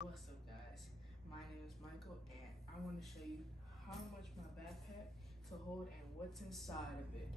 What's up guys? My name is Michael and I want to show you how much my backpack to hold and what's inside of it.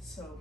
So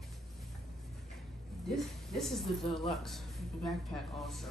this this is the deluxe backpack also.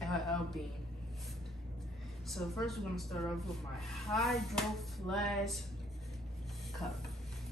LL Bean. So first we're gonna start off with my Hydro Flask cup.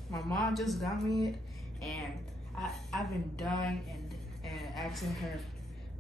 My mom just got me it and I, I've been dying and, and asking her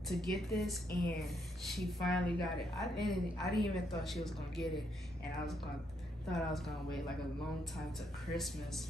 to get this and she finally got it. I didn't I didn't even thought she was gonna get it and I was gonna thought I was gonna wait like a long time to Christmas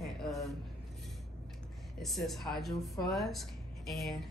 and um it says hydro flask and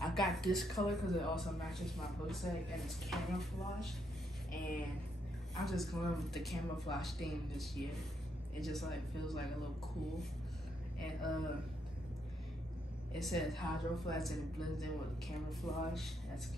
I got this color because it also matches my book set and it's camouflage and I'm just going with the camouflage theme this year. It just like feels like a little cool and uh it says hydro flask and it blends in with camouflage. That's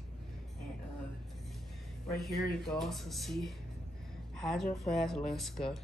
and uh, right here you can also see hydro flask Lenska.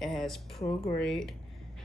It has pro grade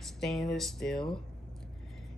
stainless steel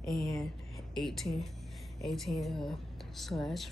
and 18 18 uh, slash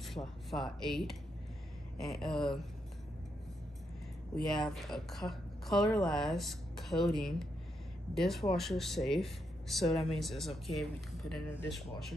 five eight and uh we have a co colorless coating dishwasher safe so that means it's okay we can put it in the dishwasher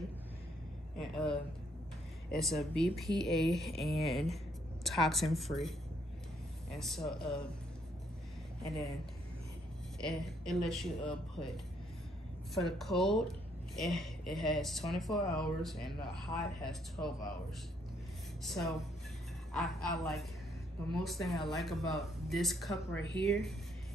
and uh, it's a BPA and toxin free. And so, uh, and then it, it lets you uh, put, for the cold, it, it has 24 hours and the hot has 12 hours. So I, I like, the most thing I like about this cup right here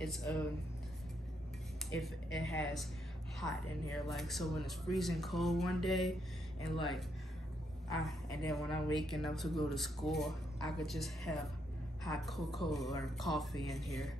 is um, if it has hot in here. Like, so when it's freezing cold one day, and like I and then when I'm waking up to go to school, I could just have hot cocoa or coffee in here.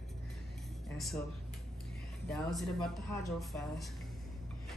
And so that was it about the Hydro Flask.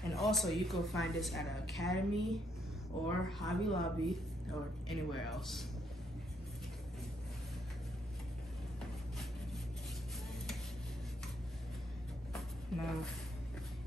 And also you can find this at an Academy or Hobby Lobby or anywhere else. Now,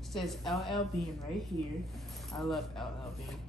it says LL Bean right here. I love LL Bean.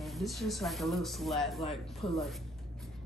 And this is just like a little slat, like put like,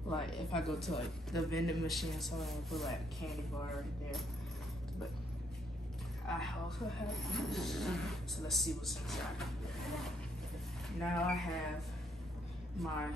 like if I go to like the vending machine, or something, I put like a candy bar right there. But I also have this. So let's see what's inside. Now I have my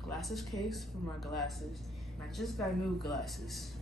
glasses case for my glasses. And I just got new glasses.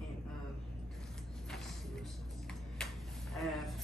And um, I have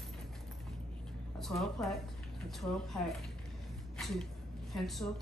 a 12 pack, a 12 pack, two pencil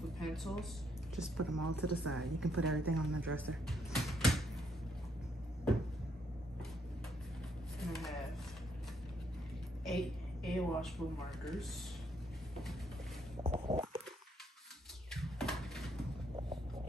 for pencils. Just put them all to the side. You can put everything on the dresser. And I have eight A washable markers.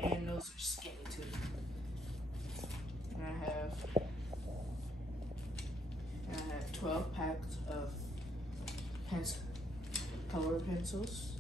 And those are skinny too. And I have and I have 12 packs of pencil color pencils.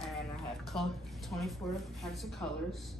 And I have color, 24 packs of colors.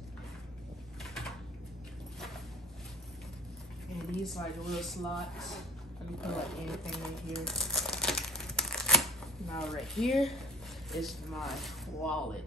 And these like little slots. I can put like anything in here. Now right here is my wallet.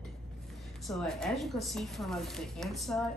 So like as you can see from like the inside,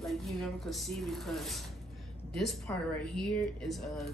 like you never could see because this part right here is a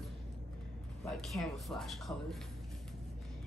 like camouflage color.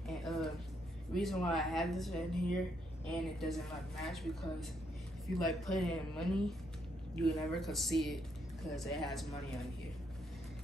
And uh reason why I have this in here and it doesn't like match because if you like put in money, you never could see it because it has money on here.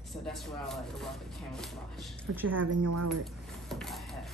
So that's what I like about the camouflage. What you have in your wallet? I have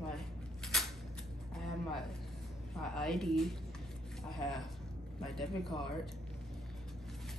my I have my my ID. I have my debit card.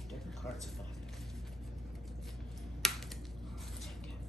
Debit card's about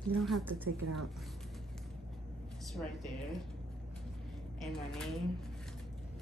You don't have to take it out. It's right there. And my name,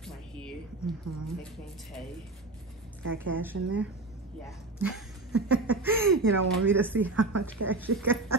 right here. Mm-hmm. Nickname Tay. Got cash in there? Yeah. you don't want me to see how much cash you got.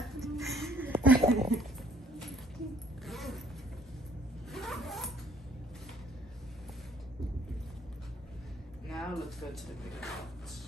now let's go to the bigger box.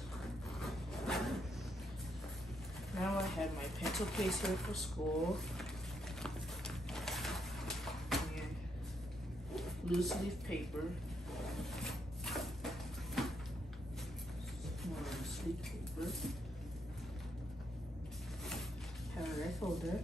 Now I have my pencil case here for school. Loose leaf paper. More loose leaf paper. Red folder.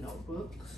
Notebooks.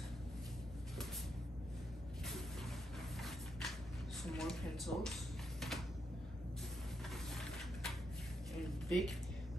Some more pencils. And big,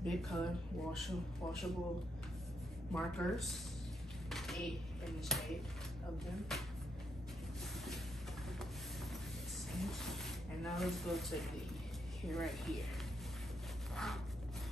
big color washable, washable markers, eight in the of them. And now let's go to the here right here.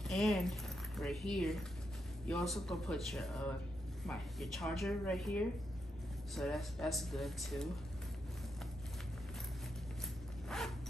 And right here, you also can put your uh my your charger right here. So that's that's good too.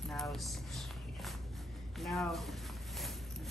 Now it's now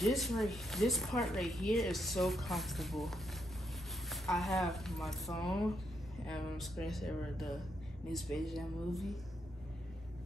this right this part right here is so comfortable. I have my phone and I'm screensaver the new Space Jam movie.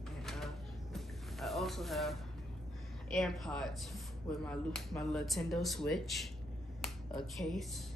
And uh, I also have AirPods with my my Nintendo Switch, a case,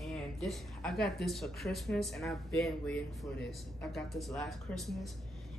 and this I got this for Christmas, and I've been waiting for this. I got this last Christmas,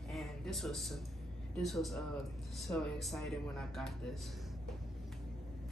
and this was this was uh so exciting when I got this.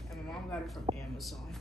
And my mom got it from Amazon.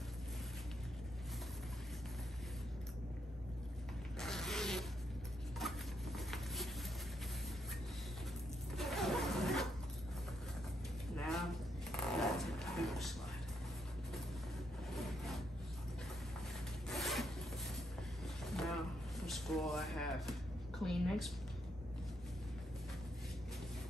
school, I have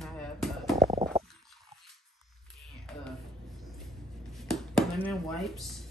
I have uh, uh, lemon wipes.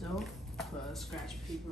Though for scratch paper.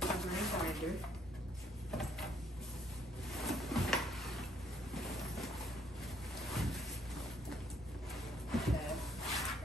Have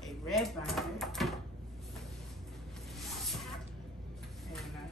a red binder. And I have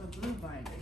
a blue binder.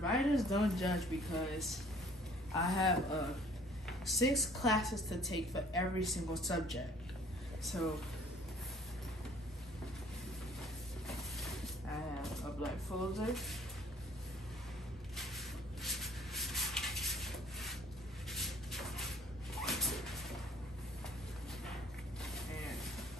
Binders, don't judge because I have uh, six classes to take for every single subject. So, I have a black folder. And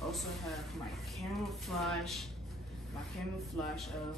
also have my camouflage, my camouflage uh,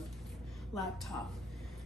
laptop.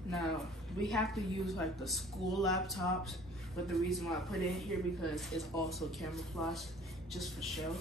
Now, we have to use like the school laptops, but the reason why I put it in here because it's also camouflage, just for show.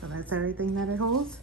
So that's everything that it holds.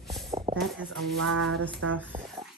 That is a lot of stuff.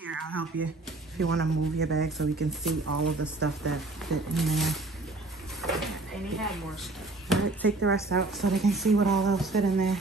Here, I'll help you if you want to move your bag so we can see all of the stuff that fit in there. And he had more stuff. All right, take the rest out so they can see what all else fit in there.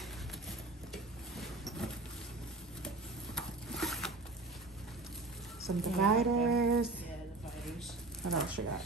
Some dividers. Yeah, dividers. What else you got?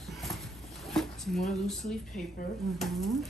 Some more loose leaf paper. Mm-hmm.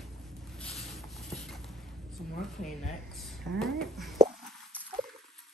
Some more Kleenex. All right.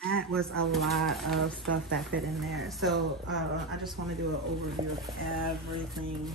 That was a lot of stuff that fit in there. So uh, I just want to do an overview of everything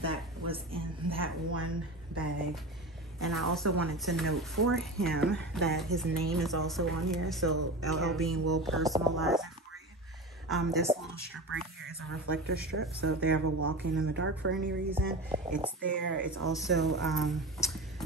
that was in that one bag. And I also wanted to note for him that his name is also on here. So LL Bean will personalize um, this little strip right here is a reflector strip. So if they ever walk in in the dark for any reason, it's there. It's also, um,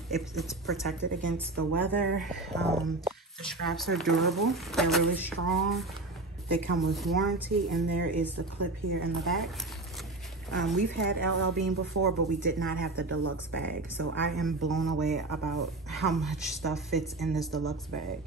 it, it's protected against the weather. Um, the straps are durable. They're really strong. They come with warranty and there is the clip here in the back. Um, we've had LL Bean before, but we did not have the deluxe bag. So I am blown away about how much stuff fits in this deluxe bag.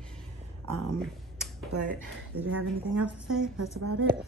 But did you have anything else to say? That's about it.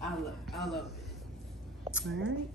I love, I love it. All right.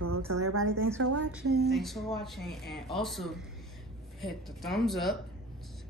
Well, tell everybody thanks for watching. Thanks for watching, and also hit the thumbs up,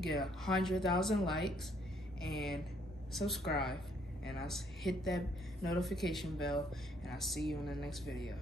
get a hundred thousand likes, and subscribe. And I hit that notification bell, and I'll see you in the next video.